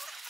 you